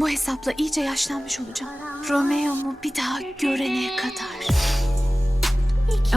Bu hesapla iyice yaşlanmış olacağım. Romeo'mu bir daha görene kadar.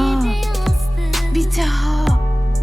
Aa, bir daha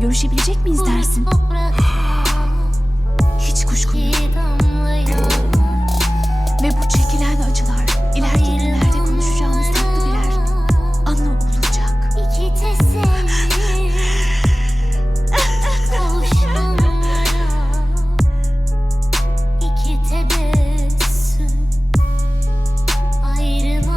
görüşebilecek miyiz dersin?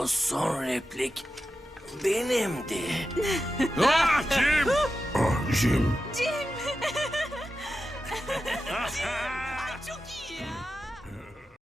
O son replik benimdi. Ah Jim! Ah Jim. Ya.